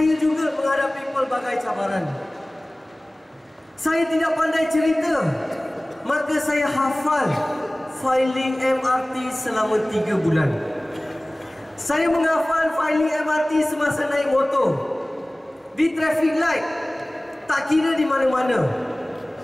Saya juga menghadapi pelbagai cabaran. Saya tidak pandai cerita, maka saya hafal filing MRT selama 3 bulan. Saya menghafal filing MRT semasa naik motor. Di traffic light, tak kira di mana-mana.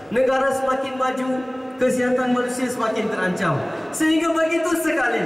Negara semakin maju, kesihatan manusia semakin terancam. Sehingga begitu sekali.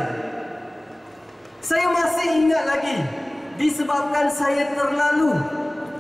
Saya masih ingat lagi disebabkan saya terlalu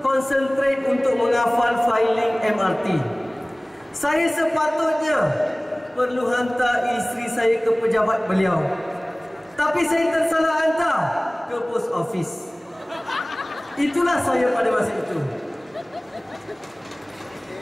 konsentrate untuk menghafal filing MRT. Saya sepatutnya perlu hantar isteri saya ke pejabat beliau. Tapi saya tersalah hantar ke post office. Itulah saya pada masa itu.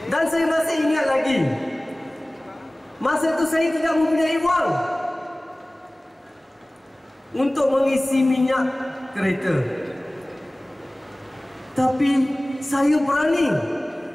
Dan saya masih ingat lagi. Masa itu saya tidak mempunyai wang untuk mengisi minyak kereta. Tapi saya berani.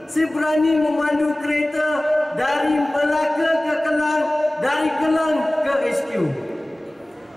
Saya berani memandu kereta dari Melaka ke Kelang, dari Kelang ke HQ.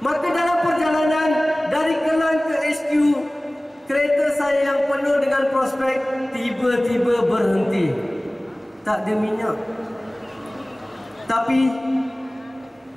Maka dalam perjalanan dari Kelang ke HQ, kereta saya yang penuh dengan prospek tiba-tiba berhenti. Tak ada minyak. Tapi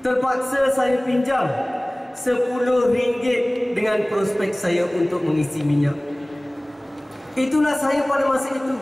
terpaksa saya pinjam RM10 dengan prospek saya untuk mengisi minyak. Itulah saya pada masa itu.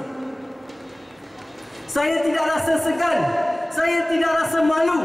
Saya tidak rasa segan. Saya tidak rasa malu.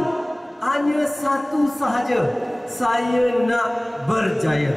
Hanya satu sahaja. Saya nak berjaya.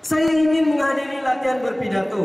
Saya ingin menghadiri latihan berpidato.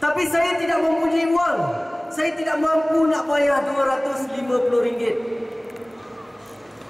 Tapi saya tidak mempunyai wang. Saya tidak mampu nak bayar RM250.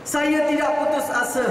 Saya tidak putus asa.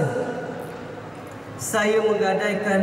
Saya menggadaikan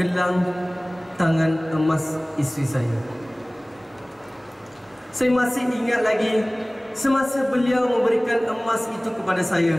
gelang tangan emas isteri saya. Saya masih ingat lagi semasa beliau memberikan emas itu kepada saya.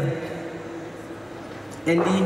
Andy,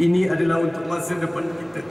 ini adalah untuk masa depan kita.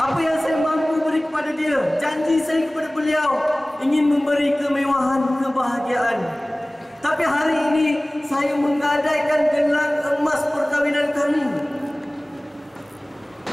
Apa yang saya mampu beri kepada dia, janji saya kepada beliau ingin memberi kemewahan, kebahagiaan. Tapi hari ini saya menggadaikan gelang emas perkahwinan kami.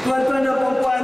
Tuan-tuan dan puan-puan,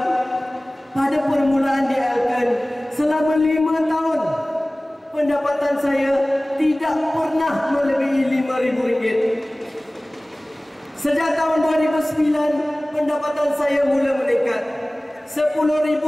pada permulaan di Elkan, selama lima tahun, pendapatan saya tidak pernah melebihi RM5,000. Sejak tahun 2009, pendapatan saya mula meningkat. RM10,000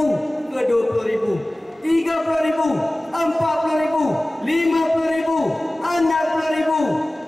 ke RM20,000. RM30,000, RM40,000, RM50,000, RM60,000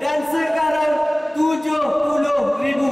dan sekarang RM70,000.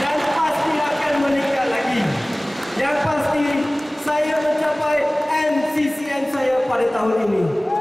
Dan pasti akan meningkat lagi. Yang pasti saya mencapai MCCN saya pada tahun ini.